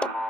Thank you.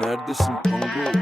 Neredesin Pango?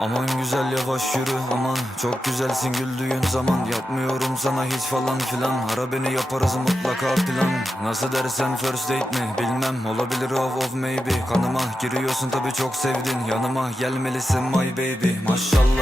Aman güzel yavaş yürü aman. Çok güzelsin güldüğün zaman. Yapmıyorum sana hiç falan filan. Ara beni yaparız mutlaka plan. Nasıl dersen first date mi? Bilmem. Olabilir of of maybe. Kanıma giriyorsun tabi çok sevdin. Yanıma gelmelisin my baby. Maşallah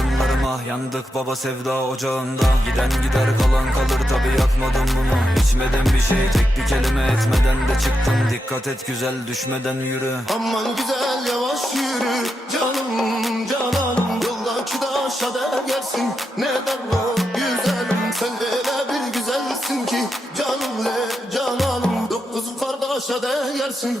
Yandık baba sevda ocağında. Giden gider kalan kalır tabi yakmadım bunu. İçmedim bir şey tek bir kelime etmeden de çıktım. Dikkat et güzel düşmeden yürü. Aman güzel yavaş yürü. Canım cananım Yoldaki taşa değersin neden o güzelim Sen öyle bir güzelsin ki. Canım le cananım Dokuz kardeşe değersin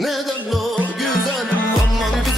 neden o güzelim Aman güzel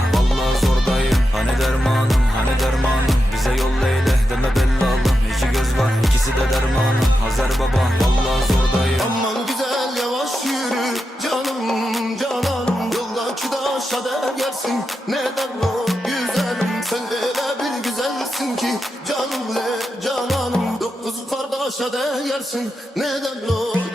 taşa değersin neden o güzelim Sen öyle bir güzelsin ki. Canım le cananım Dokuz kardeşe değersin neden o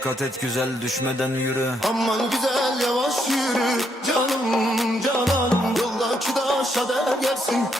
Dikkat et güzel düşmeden yürü. Aman güzel